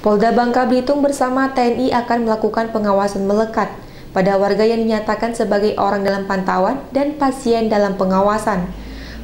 Polda Bangka Belitung bersama TNI akan melakukan pengawasan melekat pada warga yang dinyatakan sebagai orang dalam pantauan dan pasien dalam pengawasan.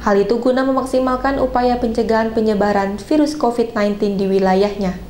Hal itu guna memaksimalkan upaya pencegahan penyebaran virus COVID-19 di wilayahnya.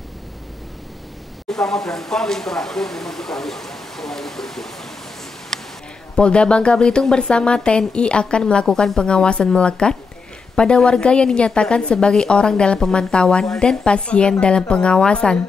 Polda Bangka Belitung bersama TNI akan melakukan pengawasan melekat pada warga yang dinyatakan sebagai orang dalam pemantauan dan pasien dalam pengawasan.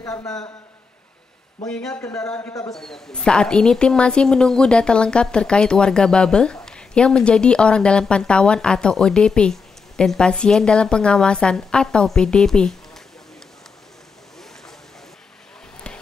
Saat ini tim masih menunggu data lengkap terkait warga bubble yang menjadi orang dalam pantauan atau ODP dan pasien dalam pengawasan atau PDP.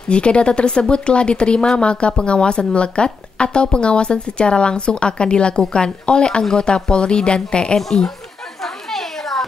Jika data tersebut telah diterima, maka pengawasan melekat atau pengawasan secara langsung akan dilakukan oleh anggota Polri dan TNI.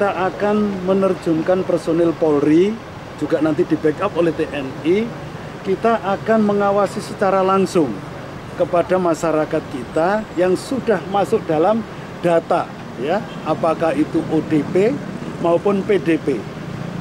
Kita akan menerjunkan personil Polri, juga nanti di backup oleh TNI. Kita akan mengawasi secara langsung kepada masyarakat kita yang sudah masuk dalam data, ya, apakah itu ODP maupun PDP.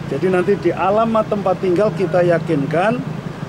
Jadi nanti di alamat tempat tinggal kita yakinkan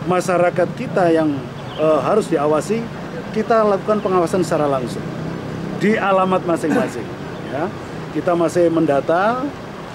masyarakat kita yang e, harus diawasi, kita lakukan pengawasan secara langsung di alamat masing-masing, ya kita masih mendata,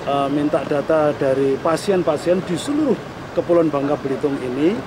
uh, minta data dari pasien-pasien di seluruh Kepulauan Bangka Belitung ini.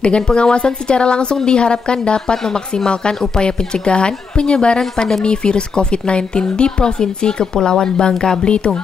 Dengan pengawasan secara langsung diharapkan dapat memaksimalkan upaya pencegahan penyebaran pandemi virus COVID-19 di Provinsi Kepulauan Bangka Belitung.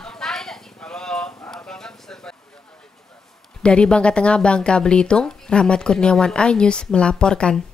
Dari Bangka Tengah, Bangka Belitung, Rahmat Kurniawan Ainus melaporkan.